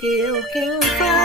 เขียวกิ่งฟ้า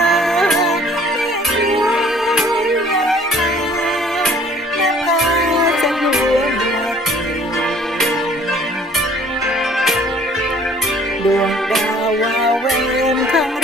แม่ครัวงมาแม่พาจะหัวหมดดวงดาววาวแวมข้าง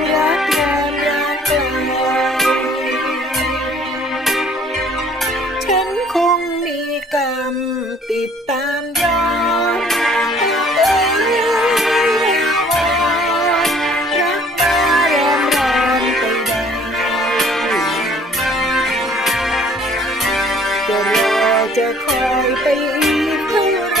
จะคอยไปอีกเท่าไร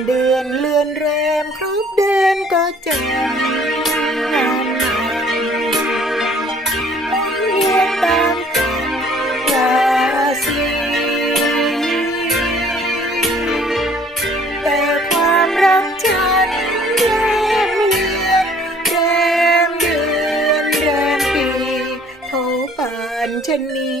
ชนนี้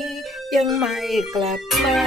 ยังไม่กลับมา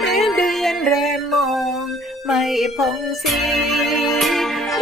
แม้เดือนแรมมอง ไม่พองสี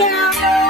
ดาว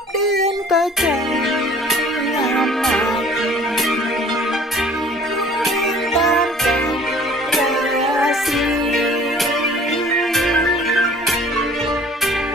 บเดือนก็จะงามมากตามกันราศี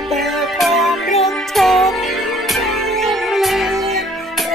แต่ความรักฉันยังเลือนแร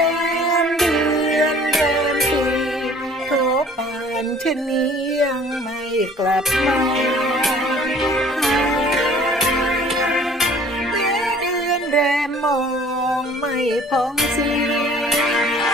มเดือนแรมปีโทป่านชะนี้ยังไม่กลับมา แรมมองไม่พองสี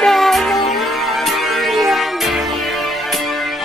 ดาวน้อยยังมี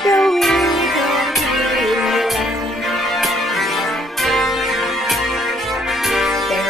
ระวีแทนที่ไม่ลาแต่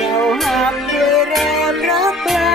เราหักด้วยแรงรักลา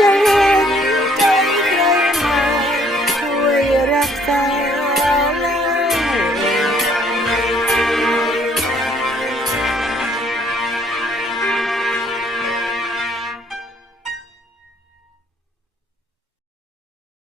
จะเห็นใจใครมาช่วยรักษา